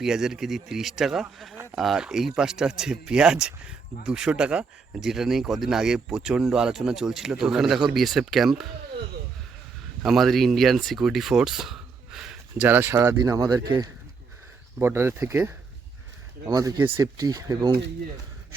পেঁয়াজের কেজি তিরিশ টাকা আর এই পাশটা হচ্ছে পেঁয়াজ দুশো টাকা যেটা নিয়ে কদিন আগে প্রচণ্ড আলোচনা চলছিল তো ওখানে দেখো বিএসএফ ক্যাম্প আমাদের ইন্ডিয়ান সিকিউরিটি ফোর্স যারা সারাদিন আমাদেরকে বর্ডারে থেকে আমাদেরকে সেফটি এবং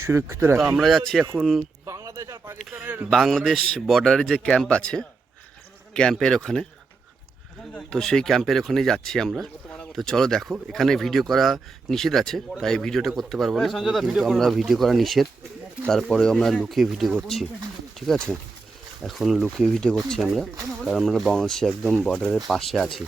সুরক্ষিত রাখে। আমরা যাচ্ছি এখন বাংলাদেশ বর্ডারে যে ক্যাম্প আছে ক্যাম্পের ওখানে। তো সেই ক্যাম্পের ওখানে যাচ্ছি আমরা। তো চলো দেখো এখানে ভিডিও করা নিষেধ আছে তাই ভিডিওটা করতে পারব না। কিন্তু আমরা ভিডিও করা নিষেধ তারপরে আমরা লুকিয়ে ভিডিও করছি ঠিক আছে? এখন লুকিয়ে ভিডিও করছি আমরা কারণ আমরা বাংলাদেশে একদম বর্ডারের পাশে আছি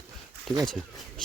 ঠিক আছে?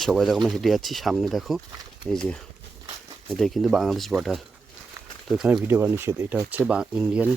সবাই দেখো আমরা হেঁটে যাচ্ছি সামনে দেখো এই যে এটাই কিন্তু বাংলাদেশ বর্ডার তো এখানে ভিডিও করা নিষেধ এটা হচ্ছে বা ইন্ডিয়ান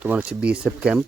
তোমার হচ্ছে বিএসএফ ক্যাম্প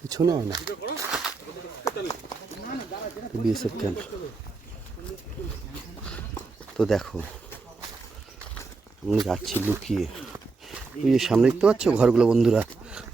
পিছনে হয় না। বিএসএফ ক্যাম্প তো দেখো, আমি যাচ্ছি লুকিয়ে। ওই যে সামনে দেখতে পাচ্ছ ঘরগুলো বন্ধুরা?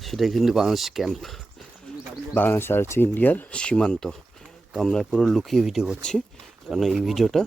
সেটাই কিন্তু বাংলাদেশ ক্যাম্প। বাংলাদেশ আর হচ্ছে ইন্ডিয়ার সীমান্ত। তো আমরা পুরো লুকিয়ে ভিডিও করছি, কারণ এই ভিডিওটা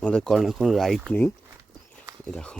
আমাদের করার কোনো রাইট নেই। দেখো,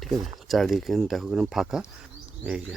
ঠিক আছে? চারিদিকে কিন্তু দেখো কীরকম ফাঁকা। এই যে,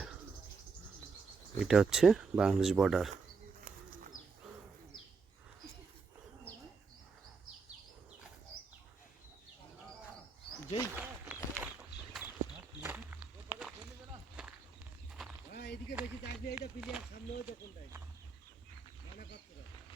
এটা হচ্ছে বাংলাদেশ বর্ডার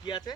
কি আছে?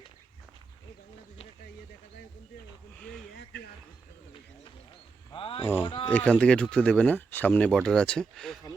ও এখান থেকে ঢুকতে দেবে না সামনে বর্ডার আছে।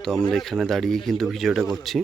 তো আমরা এখানে দাঁড়িয়ে কিন্তু ভিডিওটা করছি।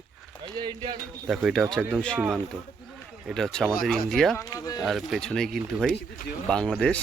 দেখো এটা হচ্ছে একদম সীমান্ত। এটা হচ্ছে আমাদের ইন্ডিয়া আর পেছনেই কিন্তু ভাই বাংলাদেশ।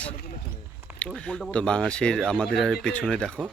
তো বাংলাদেশের আমাদের আর পেছনে দেখো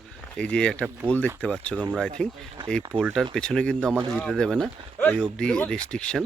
এই যে একটা পোল দেখতে পাচ্ছ তোমরা আই থিঙ্ক এই পোলটার পেছনে কিন্তু আমাদের যেতে দেবে না ওই অবধি রেস্ট্রিকশন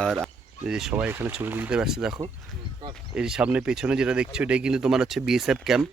আর যে সবাই এখানে ছবি তুলতে ব্যস্ত দেখো। এই সামনে পেছনে যেটা দেখছ এটাই কিন্তু তোমার হচ্ছে বিএসএফ ক্যাম্প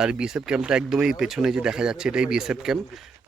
আর বিএসএফ ক্যাম্পটা একদম এই পেছনে যে দেখা যাচ্ছে এটাই বিএসএফ ক্যাম্প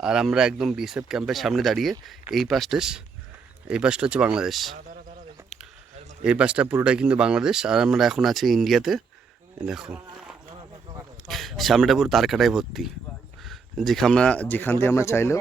আর আমরা একদম বিএসএফ ক্যাম্পের সামনে দাঁড়িয়ে এই পাশটা এই পাশটা হচ্ছে বাংলাদেশ। এই পাশটা পুরোটাই কিন্তু বাংলাদেশ। আর আমরা এখন আছি ইন্ডিয়াতে দেখো। সামনেটা পুরো তার কাটায় ভর্তি। যেখানে আমরা যেখান দিয়ে আমরা চাইলেও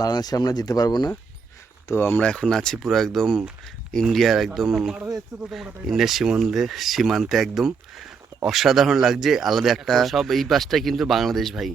বাংলাদেশে আমরা যেতে পারব না। তো আমরা এখন আছি পুরো একদম ইন্ডিয়ার একদম ইন্ডিয়ার সীমান্তে সীমান্তে একদম। অসাধারণ লাগছে, আলাদা একটা সব এই পাশটা কিন্তু বাংলাদেশ ভাই।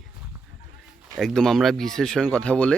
একদম আমরা বিশের সঙ্গে কথা বলে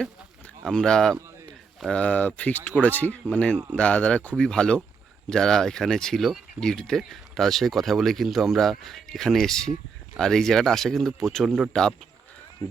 আমরা ফিক্সড করেছি। মানে দাদা দাদা খুবই ভালো যারা এখানে ছিল ডিউটিতে তাদের সাথে কথা বলে কিন্তু আমরা এখানে এসেছি। আর এই জায়গাটা আসা কিন্তু প্রচণ্ড টাফ,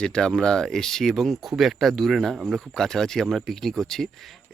যেটা আমরা এসছি এবং খুব একটা দূরে না, আমরা খুব কাছাকাছি আমরা পিকনিক করছি।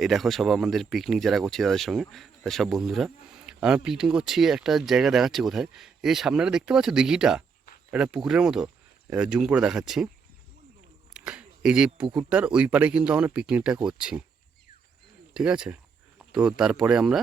এই দেখো সব আমাদের পিকনিক যারা করছি তাদের সঙ্গে তার সব বন্ধুরা। আমরা পিকনিক করছি, একটা জায়গা দেখাচ্ছি কোথায়? এই সামনেটা দেখতে পাচ্ছ দিঘিটা? একটা পুকুরের মতো। জুম করে দেখাচ্ছি। এই যে পুকুরটার ওই পারে কিন্তু আমরা পিকনিকটা করছি। ঠিক আছে? তো তারপরে আমরা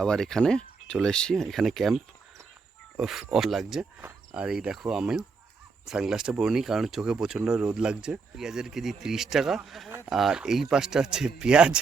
আবার এখানে চলে এসছি, এখানে ক্যাম্প অফ লাগছে। আর এই দেখো আমি সানগ্লাসটা পরিনি কারণ চোখে প্রচণ্ড রোদ লাগছে। পেঁয়াজের কেজি তিরিশ টাকা আর এই পাশটা হচ্ছে পেঁয়াজ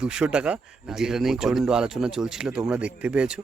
দুশো টাকা। যেটা নিয়ে প্রচণ্ড আলোচনা চলছিল তোমরা দেখতে পেয়েছ।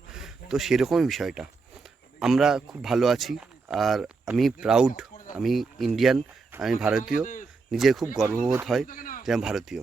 তো সেরকমই বিষয়টা। আমরা খুব ভালো আছি আর আমি প্রাউড আমি ইন্ডিয়ান আমি ভারতীয়। নিজে খুব গর্ববোধ হয় যে আমি ভারতীয়।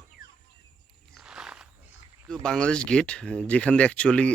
তো বাংলাদেশ গেট যেখান দিয়ে অ্যাকচুয়ালি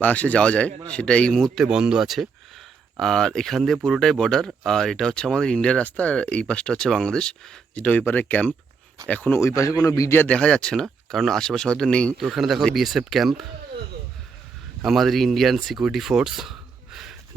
বাংলাদেশে যাওয়া যায় সেটা এই মুহূর্তে বন্ধ আছে। আর এখান দিয়ে পুরোটাই বর্ডার আর এটা হচ্ছে আমাদের ইন্ডিয়ার রাস্তা আর এই পাশটা হচ্ছে বাংলাদেশ যেটা ওই পারে ক্যাম্প এখনও ওই পাশে কোনো বিডিআর দেখা যাচ্ছে না কারণ আশেপাশে হয়তো নেই। তো ওখানে দেখো বিএসএফ ক্যাম্প আমাদের ইন্ডিয়ান সিকিউরিটি ফোর্স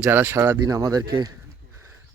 যারা সারাদিন আমাদেরকে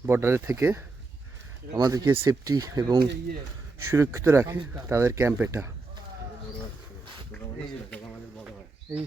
বর্ডারে থেকে আমাদেরকে সেফটি এবং সুরক্ষিত রাখে তাদের ক্যাম্প এটা। এই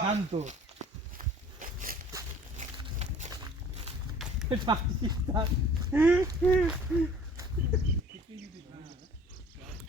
শান্ত।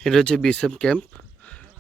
এটা হচ্ছে বিএসএফ ক্যাম্প।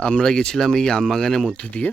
আমরা গেছিলাম এই আমবাগানের মধ্যে দিয়ে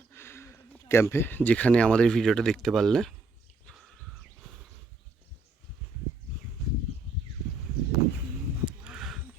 ক্যাম্পে, যেখানে আমাদের ভিডিওটা দেখতে পারলে।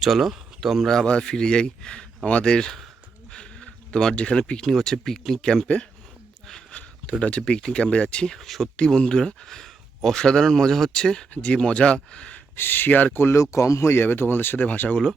চলো, তো আমরা আবার ফিরে যাই আমাদের, তোমার যেখানে পিকনিক হচ্ছে পিকনিক ক্যাম্পে তো এটা হচ্ছে পিকনিক ক্যাম্পে যাচ্ছি। সত্যি বন্ধুরা অসাধারণ মজা হচ্ছে যে মজা শেয়ার করলেও কম হয়ে যাবে তোমাদের সাথে ভাষাগুলো।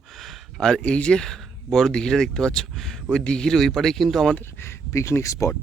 আর এই যে বড় দিঘিটা দেখতে পাচ্ছ ওই দিঘির ওই পাড়েই কিন্তু আমাদের পিকনিক স্পট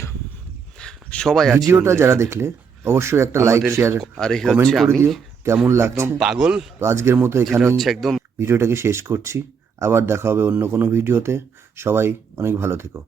সবাই ভিডিওটা যারা দেখলে অবশ্যই একটা লাইক শেয়ার আর কমেন্ট করে দিও কেমন লাগছে? একদম পাগল। তো আজকের মতো এখানে হচ্ছে একদম ভিডিওটাকে শেষ করছি। আবার দেখা হবে অন্য কোনো ভিডিওতে। সবাই অনেক ভালো থেকো।